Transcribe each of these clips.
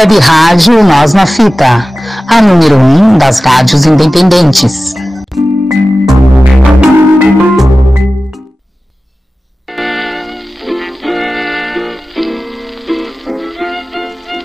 Web Rádio Nós na Fita, a número 1 um das rádios independentes.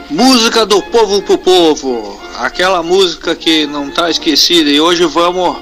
Música do povo pro povo, aquela música que não tá esquecida e hoje vamos,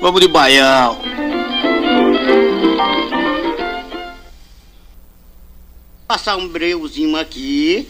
vamos de baião. Passar um breuzinho aqui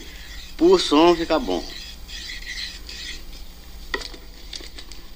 por som fica bom.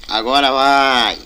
Agora vai.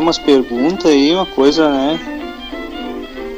Umas perguntas aí, uma coisa, né?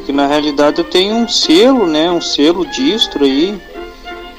Que na realidade eu tenho um selo, né? Um selo distro aí.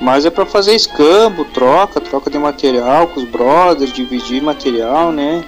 Mas é para fazer escambo, troca, troca de material com os brothers, dividir material, né?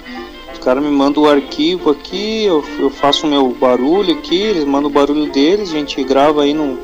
Os caras me mandam o arquivo aqui, eu, eu faço o meu barulho aqui, eles mandam o barulho deles, a gente grava aí no,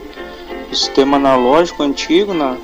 no sistema analógico antigo, na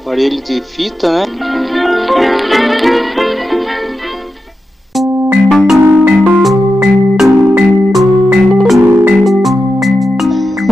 aparelho de fita, né?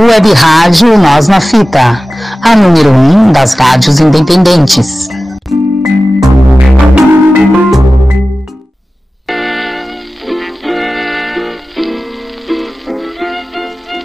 Web Rádio Nós na Fita, a número 1 um das rádios independentes.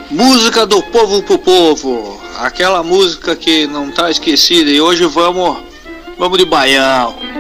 Música do povo pro povo, aquela música que não tá esquecida e hoje vamos, vamos de baião.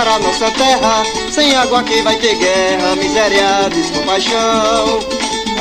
Para nossa terra. Sem água quem vai ter guerra, miséria, descompaixão.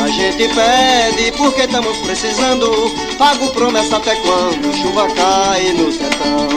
A gente pede porque estamos precisando. Pago promessa até quando chuva cai no sertão.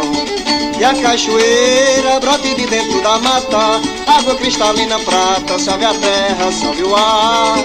E a cachoeira brote de dentro da mata. Água cristalina prata, salve a terra, salve o ar.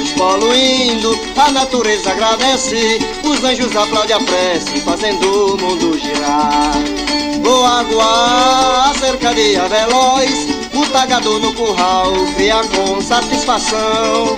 Os poluindo, a natureza agradece. Os anjos aplaudem a prece, fazendo o mundo girar. Boa água, cerca cercaria veloz, o tagador no curral cria com satisfação.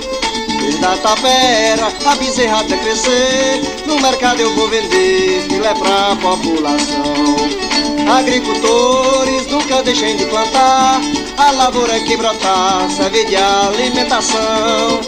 Desde a tapera, a bezerra até crescer, no mercado eu vou vender filé pra população. Agricultores nunca deixem de plantar, a lavoura que brotar serve de alimentação.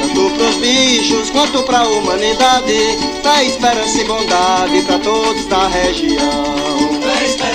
Tanto pros bichos quanto pra humanidade, dá esperança e bondade pra todos da região.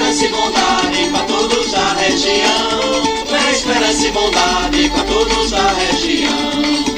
Esperança e bondade pra todos da região. Dá esperança e bondade pra todos da região.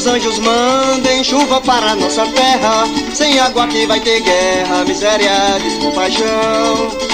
Os anjos mandem chuva para nossa terra. Sem água aqui vai ter guerra, miséria, descompaixão.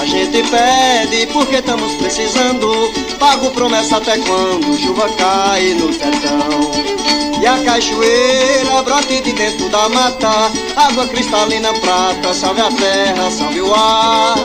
A gente pede porque estamos precisando. Pago promessa até quando chuva cai no sertão. E a cachoeira brote de dentro da mata. Água cristalina prata, salve a terra, salve o ar.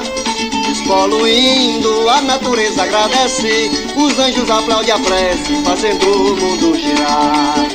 Despoluindo, a natureza agradece. Os anjos aplaudem a prece, fazendo o mundo girar.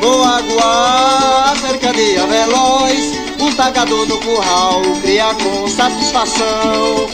Boa água, cercadia veloz, um tagador no curral cria com satisfação.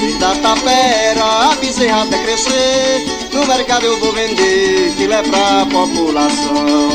Desde a tapera, a bezerra até crescer, no mercado eu vou vender filé pra população.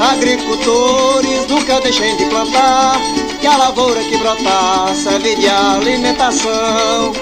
Agricultores nunca deixem de plantar, que a lavoura que brotar serve de alimentação.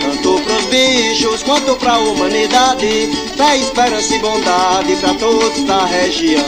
Tanto pros bichos quanto pra humanidade, dá esperança e bondade pra todos da região.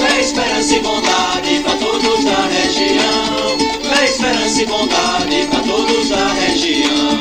Dá esperança e bondade da região. Dá esperança e bondade pra todos da região.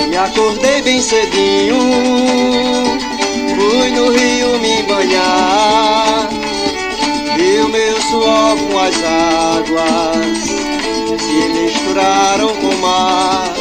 Eu me acordei bem cedinho, fui no rio me banhar, vi o meu suor com as águas se misturaram com o mar.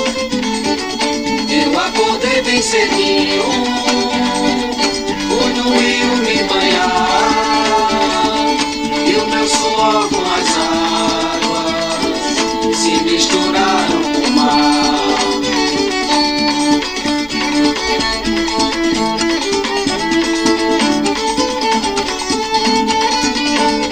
Eu acordei bem cedinho,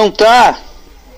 Então tá.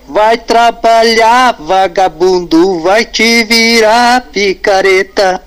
Vai trabalhar, vagabundo, vai te virar picareta.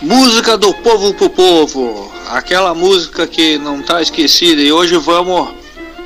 Música do povo pro povo. Aquela música que não tá esquecida. E hoje vamos,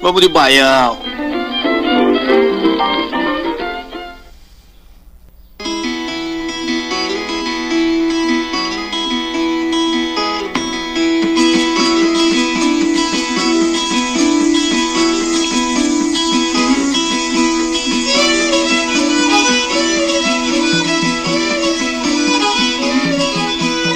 vamos de baião.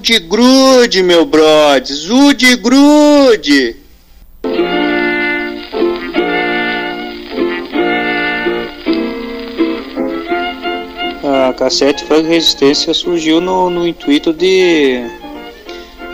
Ude grude, meu brodes, ude grude. A cassete Funk Resistência surgiu no, no intuito de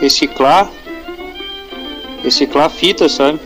reciclar, reciclar fitas, sabe?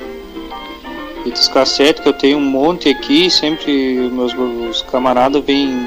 Fitas cassete que eu tenho um monte aqui, sempre meus, meus camaradas vêm,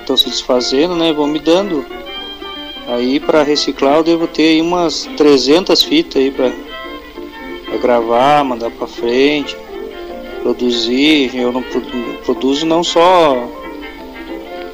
estão se desfazendo, né? Vão me dando. Aí para reciclar eu devo ter umas 300 fitas aí para gravar, mandar para frente, produzir. Eu não produ produzo não só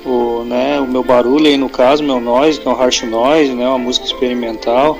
o, né, o meu barulho aí no caso, meu noise, que é um harsh noise, né, uma música experimental.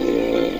É,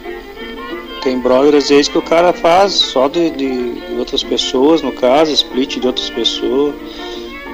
tem brother às vezes que o cara faz só de, de, de, outras pessoas, no caso, split de outras pessoas.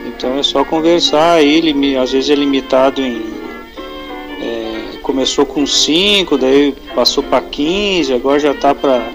Então é só conversar ele, às vezes é limitado em. Começou com 5, daí passou para 15, agora já tá para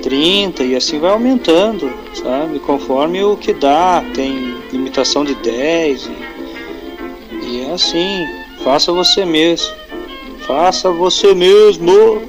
30 e assim vai aumentando, sabe? Conforme o que dá, tem limitação de 10 e, e é assim, faça você mesmo. Faça você mesmo.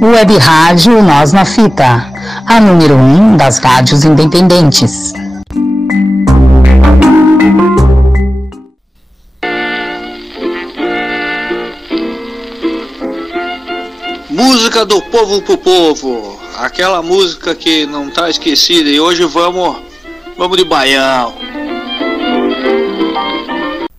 Web Rádio Nós na Fita, a número 1 um das rádios independentes. Música do povo pro povo, aquela música que não tá esquecida e hoje vamos, vamos de baião.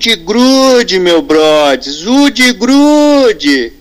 Ude grude, meu brodes, ude grude.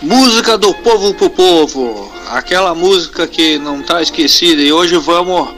Música do povo pro povo, aquela música que não tá esquecida e hoje vamos,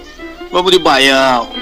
vamos de baião.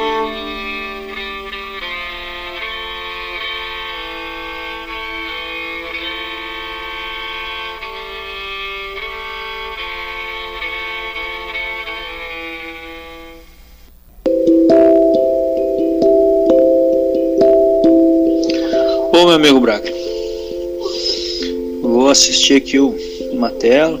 Assistir aqui o, uma tela.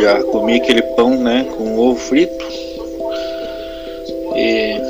Já comi aquele pão, né, com ovo frito. E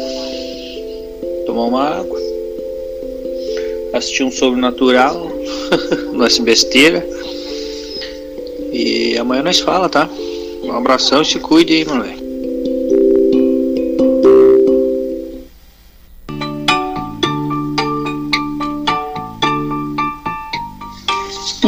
tomar uma água. Assistir um sobrenatural. Nossa besteira. E amanhã nós fala, tá? Um abração e se cuide aí, mano.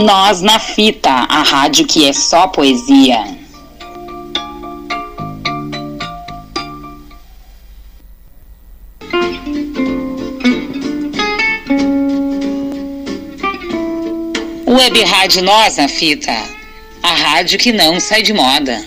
Nós na Fita, a rádio que é só poesia. Web Rádio Nós na Fita, a rádio que não sai de moda.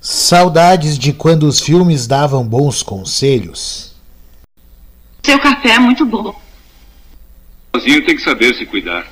Saudades de quando os filmes davam bons conselhos. Seu café é muito bom. Sozinho tem que saber se cuidar.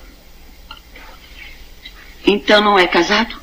Então não é casado?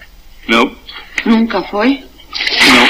Não, Nunca foi? não,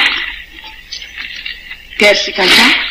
Quer se casar?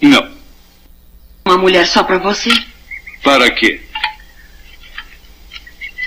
não. Uma mulher só pra você? Para quê?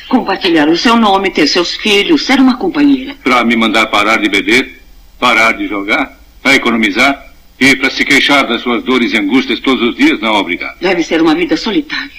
Compartilhar o seu nome, ter seus filhos, ser uma companheira. Para me mandar parar de beber? Parar de jogar? Para economizar? E para se queixar das suas dores e angústias todos os dias? Não, obrigado. Deve ser uma vida solitária.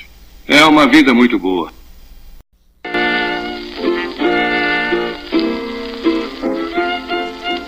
É uma vida muito boa.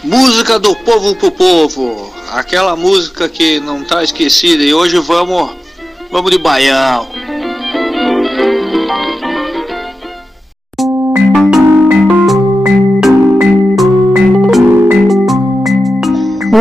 Música do povo pro povo. Aquela música que não tá esquecida. E hoje vamos. Vamos de baião.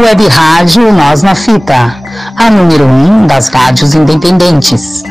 Web Rádio Nós na Fita, a número 1 um das rádios independentes.